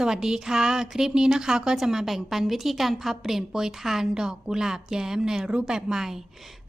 สวัสดีค่ะ คลิปนี้นะคะก็จะมาแบ่งปันวิธีการพับเปลี่ยนโปรยทานดอกกุหลาบแย้มในรูปแบบใหม่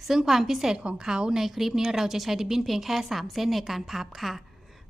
ซึ่งความพิเศษของเขาในคลิปนี้เราจะใช้ริบบิ้นเพียงแค่ 3 เส้นในการพับค่ะ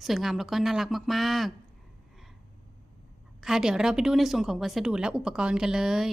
สวยงามแล้วก็น่ารักมากๆ ค่ะเดี๋ยวเราไปดูในส่วนของวัสดุและอุปกรณ์กันเลย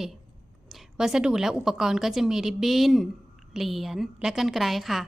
วัสดุและอุปกรณ์ก็จะมีริบบิ้นเหรียญและกันไกรค่ะ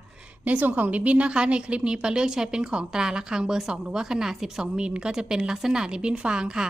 ในส่วนของริบบิ้นนะคะ ในคลิปนี้ปาเลือกใช้เป็นของตราระฆังเบอร์ 2 หรือว่าขนาด 12 มิล ก็จะเป็นลักษณะริบบิ้นฟางค่ะ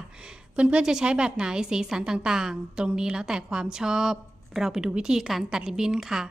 เพื่อนๆจะใช้แบบไหนสีสันต่างๆ ตรงนี้แล้วแต่ความชอบ เราไปดูวิธีการตัดริบบิ้นค่ะ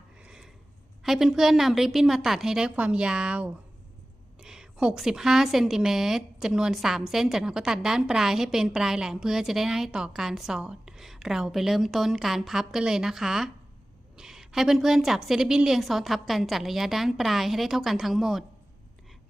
ให้เพื่อนๆนำริบบิ้นมาตัดให้ได้ความยาว 65เซนติเมตรจำนวน 3 เส้น จากนั้นก็ตัดด้านปลายให้เป็นปลายแหลมเพื่อจะได้ง่ายต่อการสอด เราไปเริ่มต้นการพับกันเลยนะคะ ให้เพื่อนๆจับเซริบบิ้นเรียงซ้อนทับกันจัดระยะด้านปลายให้ได้เท่ากันทั้งหมด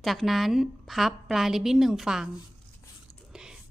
จากนั้นพับปลายริบบิ้นหนึ่งฝั่ง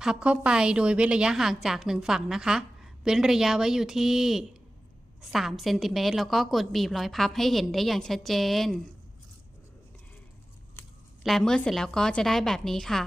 พับเข้าไปโดยเว้นระยะห่างจากหนึ่งฝั่งนะคะ เว้นระยะไว้อยู่ที่3เซนติเมตรแล้วก็กดบีบร้อยพับให้เห็นได้อย่างชัดเจน และเมื่อเสร็จแล้วก็จะได้แบบนี้ค่ะ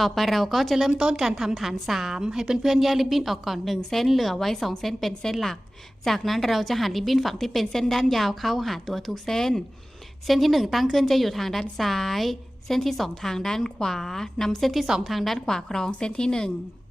ต่อไปเราก็จะเริ่มต้นการทำฐาน 3 ให้เพื่อนๆแยกริบบิ้นออกก่อน 1 เส้นเหลือไว้ 2 เส้นเป็นเส้นหลัก จากนั้นเราจะหันริบบิ้นฝั่งที่เป็นเส้นด้านยาวเข้าหาตัวทุกเส้น เส้นที่ 1 ตั้งขึ้นจะอยู่ทางด้านซ้าย เส้นที่ 2 ทางด้านขวานำเส้นที่ 2 ทางด้านขวาครองเส้นที่ 1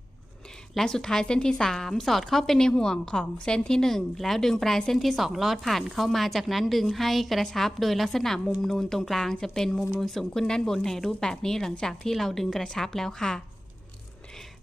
และสุดท้ายเส้นที่ 3 สอดเข้าไปในห่วงของเส้นที่ 1 แล้วดึงปลายเส้นที่ 2 ลอดผ่านเข้ามาจากนั้นดึงให้กระชับ โดยลักษณะมุมนูนตรงกลางจะเป็นมุมนูนสูงขึ้นด้านบนในรูปแบบนี้หลังจากที่เราดึงกระชับแล้วค่ะ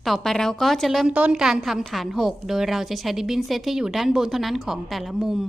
ต่อไปเราก็จะเริ่มต้นการทำฐาน 6 โดยเราจะใช้ริบบินเซตที่อยู่ด้านบนเท่านั้นของแต่ละมุม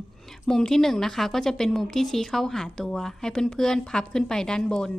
มุมที่1นนะคะ ก็จะเป็นมุมที่ชี้เข้าหาตัว ให้เพื่อนๆพับขึ้นไปด้านบน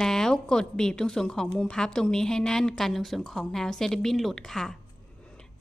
แล้วกดบีบตรงส่วนของมุมพับตรงนี้ให้แน่นกันตรงส่วนของแนวเซตริบินหลุดค่ะ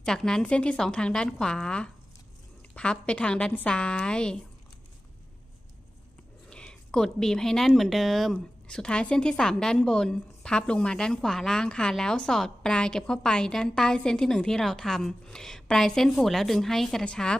จากนั้นเส้นที่ 2 ทางด้านขวา พับไปทางด้านซ้าย กดบีบให้แน่นเหมือนเดิม สุดท้ายเส้นที่ 3 ด้านบน พับลงมาด้านขวาล่างค่ะ แล้วสอดปลายเก็บเข้าไปด้านใต้เส้นที่ 1 ที่เราทำปลายเส้นผูกแล้วดึงให้กระชับ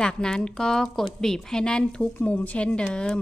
จากนั้นก็กดบีบให้แน่นทุกมุมเช่นเดิม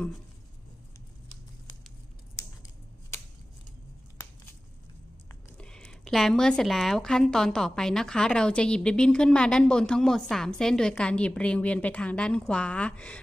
และเมื่อเสร็จแล้วขั้นตอนต่อไปนะคะ เราจะหยิบริบบิ้นขึ้นมาด้านบนทั้งหมด 3 เส้น โดยการหยิบเรียงเวียนไปทางด้านขวา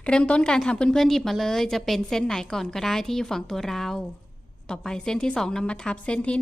เริ่มต้นการทำเพื่อนๆหยิบมาเลย จะเป็นเส้นไหนก่อนก็ได้ที่อยู่ฝั่งตัวเรา ต่อไปเส้นที่ 2นำมาทับเส้นที่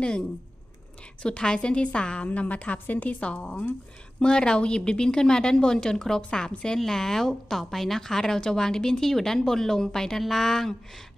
1 สุดท้ายเส้นที่ 3นำมาทับเส้นที่ 2 เมื่อเราหยิบริบบิ้นขึ้นมาด้านบนจนครบ 3 เส้นแล้ว ต่อไปนะคะ เราจะวางริบบิ้นที่อยู่ด้านบนลงไปด้านล่าง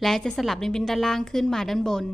และจะสลับริบบิ้นด้านล่างขึ้นมาด้านบน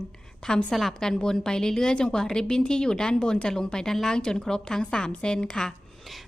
ทำสลับกันวนไปเรื่อยๆ จนกว่าริบบิ้นที่อยู่ด้านบนจะลงไปด้านล่างจนครบทั้ง 3 เส้นค่ะ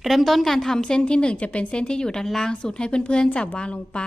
เริ่มต้นการทำเส้นที่ 1 จะเป็นเส้นที่อยู่ด้านล่างสุดให้เพื่อนๆ จับวางลงไป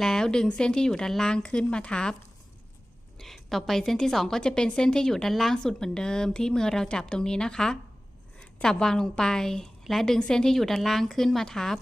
แล้วดึงเส้นที่อยู่ด้านล่างขึ้นมาทับ ต่อไปเส้นที่ 2 ก็จะเป็นเส้นที่อยู่ด้านล่างสุดเหมือนเดิม ที่มือเราจับตรงนี้นะคะ จับวางลงไป และดึงเส้นที่อยู่ด้านล่างขึ้นมาทับ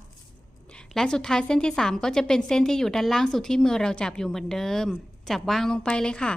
และสุดท้ายเส้นที่ 3 ก็จะเป็นเส้นที่อยู่ด้านล่างสุดที่มือเราจับอยู่เหมือนเดิม จับวางลงไปเลยค่ะ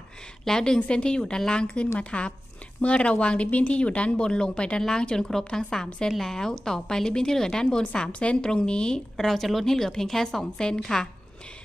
แล้วดึงเส้นที่อยู่ด้านล่างขึ้นมาทับ เมื่อเราวางริบบิ้นที่อยู่ด้านบนลงไปด้านล่างจนครบทั้ง 3 เส้นแล้ว ต่อไปริบบิ้นที่เหลือด้านบน 3 เส้นตรงนี้ เราจะลดให้เหลือเพียงแค่ 2 เส้นค่ะ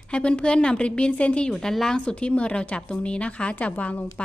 ให้เพื่อนๆนำริบบิ้นเส้นที่อยู่ด้านล่างสุดที่มือเราจับตรงนี้นะคะ จับวางลงไป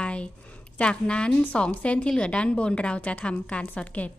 จากนั้น 2 เส้นที่เหลือด้านบนเราจะทำการสอดเก็บ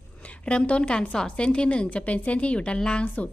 เริ่มต้นการสอดเส้นที่ 1 จะเป็นเส้นที่อยู่ด้านล่างสุด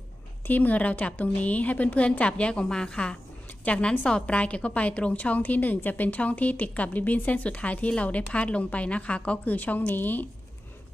ที่มือเราจับตรงนี้ ให้เพื่อนๆจับแยกออกมาค่ะ จากนั้นสอดปลายเก็บเข้าไปตรงช่องที่ 1 จะเป็นช่องที่ติดกับริบบิ้นเส้นสุดท้ายที่เราได้พาดลงไปนะคะ ก็คือช่องนี้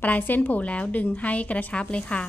ปลายเส้นโผล่แล้วดึงให้กระชับเลยค่ะ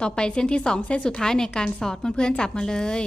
ต่อไปเส้นที่ 2 เส้นสุดท้ายในการสอดเพื่อนๆจับมาเลย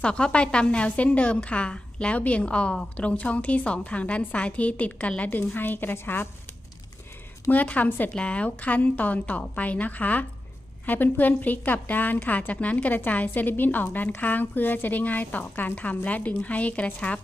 สอดเข้าไปตามแนวเส้นเดิมค่ะ แล้วเบี่ยงออกตรงช่องที่ 2 ทางด้านซ้ายที่ติดกันและดึงให้กระชับ เมื่อทำเสร็จแล้วขั้นตอนต่อไปนะคะ ให้เพื่อนๆพลิกกลับด้านค่ะ จากนั้นกระจายเซริบบินออกด้านข้าง เพื่อจะได้ง่ายต่อการทำและดึงให้กระชับ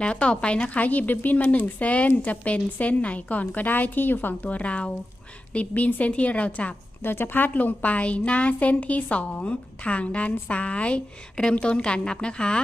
แล้วต่อไปนะคะหยิบริบบิ้นมา 1 เส้นจะเป็นเส้นไหนก่อนก็ได้ที่อยู่ฝั่งตัวเรา ริบบิ้นเส้นที่เราจับเราจะพาดลงไปหน้าเส้นที่ 2 ทางด้านซ้าย เริ่มต้นการนับนะคะ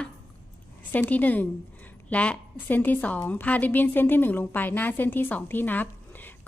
เส้นที่ 1 และเส้นที่ 2 พาดริบบิ้นเส้นที่ 1 ลงไปหน้าเส้นที่ 2 ที่นับ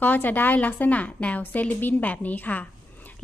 ก็จะได้ลักษณะแนวเส้นริบบิ้นแบบนี้ค่ะ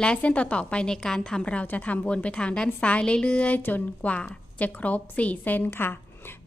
และเส้นต่อๆไปในการทำเราจะทำวนไปทางด้านซ้ายเรื่อยๆ จนกว่าจะครบ 4 เส้นค่ะ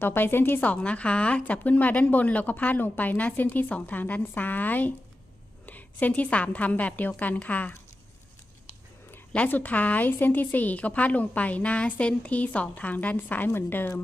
ต่อไปเส้นที่ 2 นะคะ จับขึ้นมาด้านบนแล้วก็พาดลงไปหน้าเส้นที่ 2 ทางด้านซ้าย เส้นที่ 3ทำแบบเดียวกันค่ะ และสุดท้ายเส้นทีสี่ 4 ก็พาดลงไปหน้าเส้นที่ 2 ทางด้านซ้ายเหมือนเดิม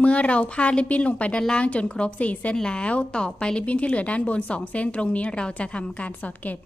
เมื่อเราพาดริบบิ้นลงไปด้านล่างจนครบ 4 เส้นแล้ว ต่อไปริบบิ้นที่เหลือด้านบน 2 เส้นตรงนี้เราจะทำการสอดเก็บ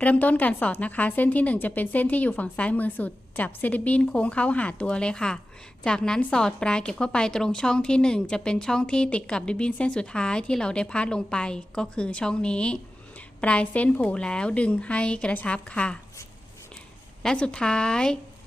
เริ่มต้นการสอดนะคะ เส้นที่ 1 จะเป็นเส้นที่อยู่ฝั่งซ้ายมือสุด จับเซริบินโค้งเข้าหาตัวเลยค่ะ จากนั้นสอดปลายเก็บเข้าไปตรงช่องที่ 1 จะเป็นช่องที่ติดกับริบบิ้นเส้นสุดท้ายที่เราได้พาดลงไป ก็คือช่องนี้ ปลายเส้นโผล่แล้วดึงให้กระชับค่ะ และสุดท้าย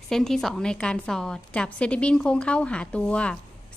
เส้นที่ 2 ในการสอดจับเซริบบินโค้งเข้าหาตัว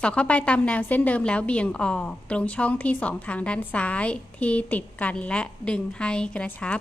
สอดเข้าไปตามแนวเส้นเดิมแล้วเบี่ยงออกตรงช่องที่ 2 ทางด้านซ้ายที่ติดกันและดึงให้กระชับ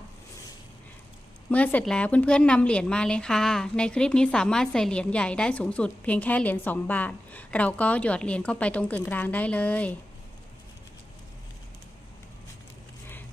เมื่อเสร็จแล้วเพื่อนๆนำเหรียญมาเลยค่ะ ในคลิปนี้สามารถใส่เหรียญใหญ่ได้สูงสุดเพียงแค่เหรียญ2 บาท เราก็หยอดเหรียญเข้าไปตรงกึ่งกลางได้เลย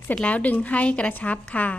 เสร็จแล้วดึงให้กระชับค่ะ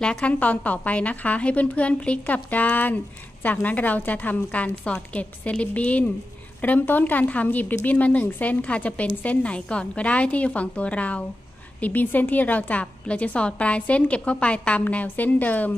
และขั้นตอนต่อไปนะคะ ให้เพื่อนๆพลิกกลับด้าน จากนั้นเราจะทำการสอดเก็บเซลิบบินเริ่มต้นการทำหยิบริบบิ้นมาหนึ่งเส้นค่ะ จะเป็นเส้นไหนก่อนก็ได้ที่อยู่ฝั่งตัวเรา ริบบิ้นเส้นที่เราจับ เราจะสอดปลายเส้นเก็บเข้าไปตามแนวเส้นเดิม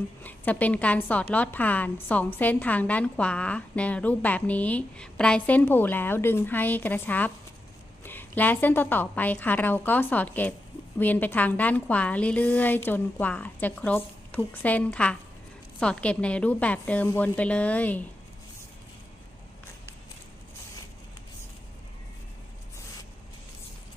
จะเป็นการสอดลอดผ่าน 2 เส้นทางด้านขวา ในรูปแบบนี้ ปลายเส้นผล่แล้วดึงให้กระชับ และเส้นต่อๆไปค่ะ เราก็สอดเก็บเวียนไปทางด้านขวาเรื่อยๆ จนกว่าจะครบทุกเส้นค่ะ สอดเก็บในรูปแบบเดิมวนไปเลย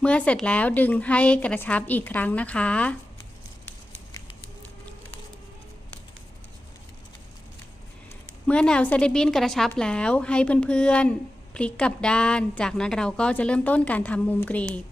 เมื่อเสร็จแล้วดึงให้กระชับอีกครั้งนะคะเมื่อแนวเซเลบินกระชับแล้วให้เพื่อนๆ พลิกกลับด้าน จากนั้นเราก็จะเริ่มต้นการทำมุมกรีบ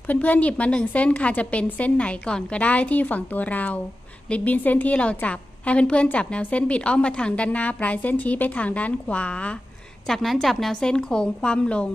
เพื่อนๆ หยิบมาหนึ่งเส้นค่ะจะเป็นเส้นไหนก่อนก็ได้ที่ฝั่งตัวเรา ริบบิ้นเส้นที่เราจับ ให้เพื่อนๆจับแนวเส้นบิดอ้อมมาทางด้านหน้าปลายเส้นชี้ไปทางด้านขวา จากนั้นจับแนวเส้นโค้งคว่ำลง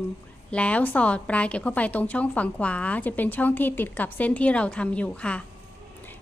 แล้วสอดปลายเก็บเข้าไปตรงช่องฝั่งขวา จะเป็นช่องที่ติดกับเส้นที่เราทำอยู่ค่ะ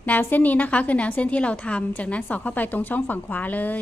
แนวเส้นนี้นะคะ คือแนวเส้นที่เราทำจากนั้นสอดเข้าไปตรงช่องฝั่งขวาเลย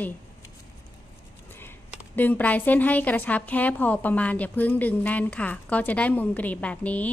ดึงปลายเส้นให้กระชับแค่พอประมาณอย่าเพิ่งดึงแน่นค่ะ ก็จะได้มุมกรีบแบบนี้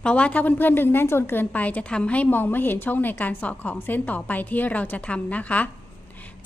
เพราะว่าถ้าเพื่อนๆดึงแน่นจนเกินไป จะทำให้มองไม่เห็นช่องในการสอดของเส้นต่อไปที่เราจะทำนะคะ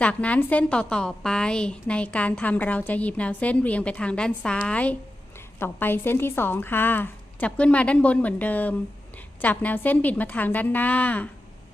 จากนั้นเส้นต่อๆไป ในการทำเราจะหยิบแนวเส้นเรียงไปทางด้านซ้าย ต่อไปเส้นที่ 2 ค่ะ จับขึ้นมาด้านบนเหมือนเดิม จับแนวเส้นบิดมาทางด้านหน้า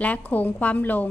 และโค้งคว่ำลง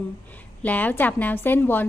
แล้วจับแนวเส้นวน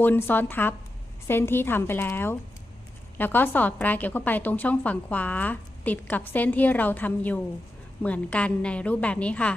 วนซ้อนทับ เส้นที่ทำไปแล้ว แล้วก็สอดปลายเกี่ยวเข้าไปตรงช่องฝั่งขวา ติดกับเส้นที่เราทำอยู่ เหมือนกันในรูปแบบนี้ค่ะ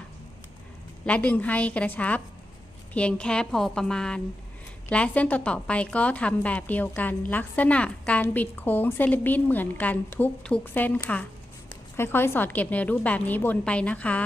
และดึงให้กระชับ เพียงแค่พอประมาณ และเส้นต่อๆไปก็ทำแบบเดียวกัน ลักษณะการบิดโค้งเซเลบินเหมือนกันทุกทุกๆเส้นค่ะ ค่อยๆ สอดเก็บในรูปแบบนี้บนไปนะคะ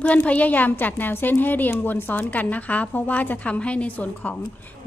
เพื่อนๆพยายามจัดแนวเส้นให้เรียงวนซ้อนกันนะคะ เพราะว่าจะทำให้ในส่วนของ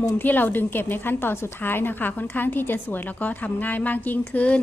มุมที่เราดึงเก็บในขั้นตอนสุดท้ายนะคะ ค่อนข้างที่จะสวยแล้วก็ทำง่ายมากยิ่งขึ้น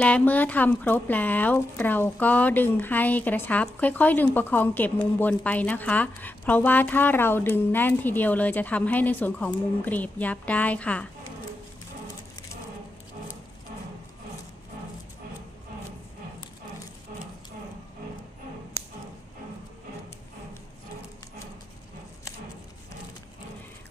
และเมื่อทำครบแล้ว เราก็ดึงให้กระชับ ค่อยๆ ดึงประคองเก็บมุมบนไปนะคะ เพราะว่าถ้าเราดึงแน่นทีเดียวเลยจะทำให้ในส่วนของมุมกรีบยับได้ค่ะ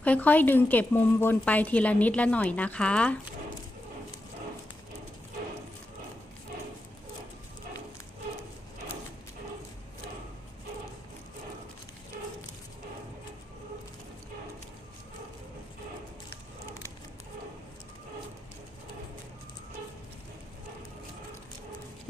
ค่อยๆ ดึงเก็บมุมบนไปทีละนิดละหน่อยนะคะ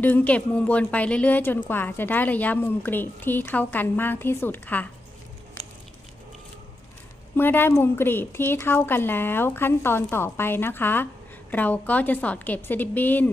ดึงเก็บมุมบนไปเรื่อย ๆ จนกว่าจะได้ระยะมุมกรีบที่เท่ากันมากที่สุดค่ะ เมื่อได้มุมกรีบที่เท่ากันแล้วขั้นตอนต่อไปนะคะ เราก็จะสอดเก็บเซดิบบิน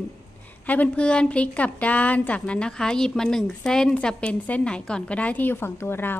ให้เพื่อนๆพลิกกลับด้านจากนั้นนะคะ หยิบมาหนึ่งเส้นจะเป็นเส้นไหนก่อนก็ได้ที่อยู่ฝั่งตัวเรา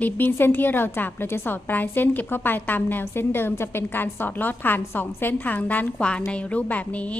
ริบบิ้นเส้นที่เราจับเราจะสอดปลายเส้นเก็บเข้าไปตามแนวเส้นเดิม จะเป็นการสอดลอดผ่านสองเส้นทางด้านขวาในรูปแบบนี้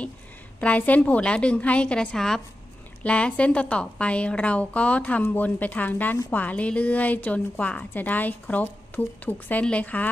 ปลายเส้นโผล่แล้วดึงให้กระชับ และเส้นต่อๆไปเราก็ทำวนไปทางด้านขวาเรื่อยๆ จนกว่าจะได้ครบทุกทุกๆเส้นเลยค่ะ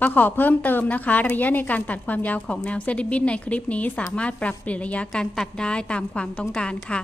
ประขอเพิ่มเติมนะคะ ระยะในการตัดความยาวของแนวเส้นริบบิ้นในคลิปนี้ สามารถปรับเปลี่ยนระยะการตัดได้ตามความต้องการค่ะ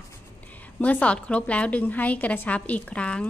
เมื่อสอดครบแล้วดึงให้กระชับอีกครั้ง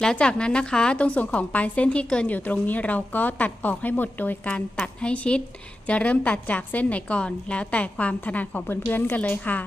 แล้วจากนั้นนะคะตรงส่วนของปลายเส้นที่เกินอยู่ตรงนี้เราก็ตัดออกให้หมดโดยการตัดให้ชิด จะเริ่มตัดจากเส้นไหนก่อน แล้วแต่ความถนัดของเพื่อนๆกันเลยค่ะ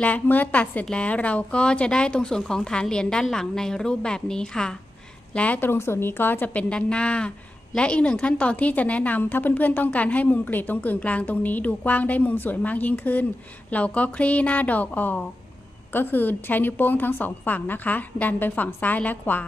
และเมื่อตัดเสร็จแล้วเราก็จะได้ตรงส่วนของฐานเหรียญด้านหลังในรูปแบบนี้ค่ะ และตรงส่วนนี้ก็จะเป็นด้านหน้า และอีกหนึ่งขั้นตอนที่จะแนะนำถ้าเพื่อนๆต้องการให้มุมกรีบตรงกึ่งกลางตรงนี้ ดูกว้างได้มุมสวยมากยิ่งขึ้น เราก็คลี่หน้าดอกออก ก็คือใช้นิ้วโป้งทั้งสองฝั่งนะคะ ดันไปฝั่งซ้ายและขวา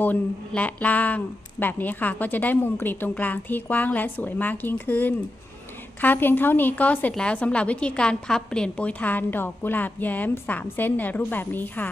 บนและล่าง แบบนี้ค่ะ ก็จะได้มุมกรีบตรงกลางที่กว้างและสวยมากยิ่งขึ้น ค่ะเพียงเท่านี้ก็เสร็จแล้วสำหรับวิธีการพับเปลี่ยนโปรยทานดอกกุหลาบแย้ม 3 เส้นในรูปแบบนี้ค่ะ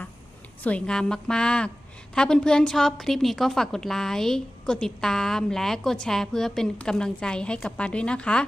สวยงามมากๆ ถ้าเพื่อนๆชอบคลิปนี้ก็ฝากกดไลค์กดติดตาม และกดแชร์เพื่อเป็นกำลังใจให้กับปาด้วยนะคะ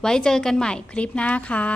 ไว้เจอกันใหม่คลิปหน้าค่ะ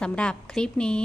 สำหรับคลิปนี้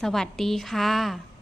สวัสดีค่ะ